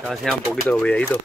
a enseñar un poquito los videitos.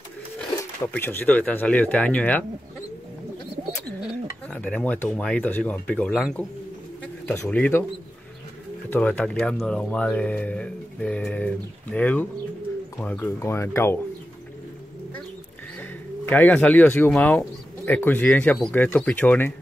Los pichoncitos que están salidos este año ya. Ah, tenemos estos humaditos así con el pico blanco. Este azulito. Esto lo está criando la humada de, Edu con el, con el cabo. Que hayan salido así humados es coincidencia porque estos pichones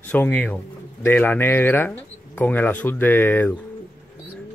son hijos de la negra con el azul de Edu.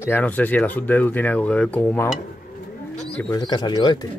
Ya no sé si el azul de Edu tiene algo que ver con humado y por eso es que ha salido este.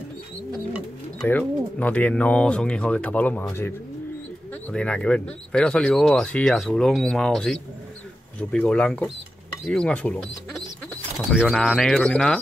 Pero no, tiene, no son hijos de esta paloma, así. No tiene nada que ver. Pero salió así, azulón, humado así, con su pico blanco y un azulón. No salió nada negro ni nada.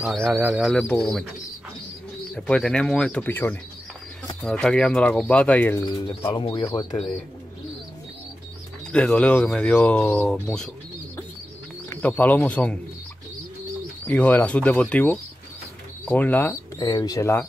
Dale, dale, dale, dale un poco comer. Después tenemos estos pichones. Nos está criando la corbata y el, el palomo viejo este de, de Toledo que me dio Muso. Estos palomos son hijos del azul deportivo con la eh, biselá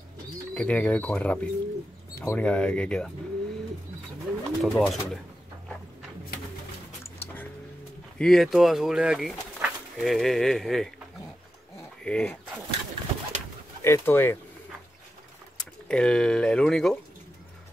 que tiene que ver con el rápido. La única que queda. Estos dos azules. Y estos azules aquí. Eh, eh, eh. Esto es el, el único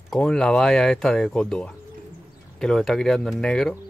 con la valla esta de Córdoba. Que lo está criando en negro.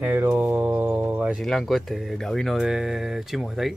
Negro blanco este, el gabino de Chimo que está ahí.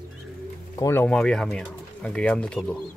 Con la huma vieja mía. Están criando estos dos.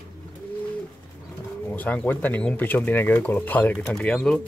Como se dan cuenta, ningún pichón tiene que ver con los padres que están criándolo.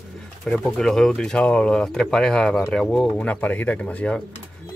Pero es porque los he utilizado las tres parejas para rear huevos, unas parejitas que me hacía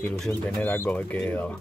ilusión tener algo a ver qué daba.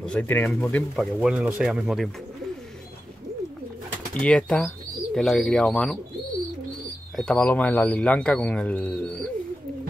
Los seis tienen al mismo tiempo para que vuelen los seis al mismo tiempo. Y esta, que es la que he criado a mano. Esta paloma es la blanca con el,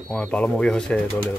con el palomo viejo ese de Toledo.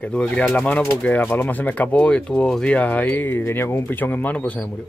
Que tuve que criar la mano porque la paloma se me escapó y estuvo dos días ahí y venía con un pichón en mano, pero se me murió.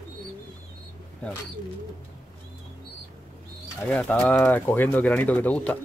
Ahí está cogiendo el granito que te gusta.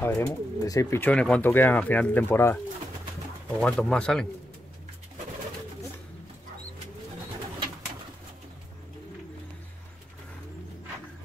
A veremos de seis pichones cuánto quedan a final de temporada. O cuántos más salen.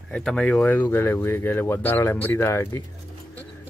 Esta me dijo Edu que le, guardara la hembrita aquí.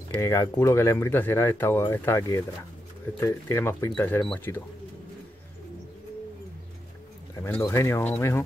Que calculo que la hembrita será esta, esta de aquí detrás. Este tiene más pinta de ser el machito. Tremendo genio, mijo.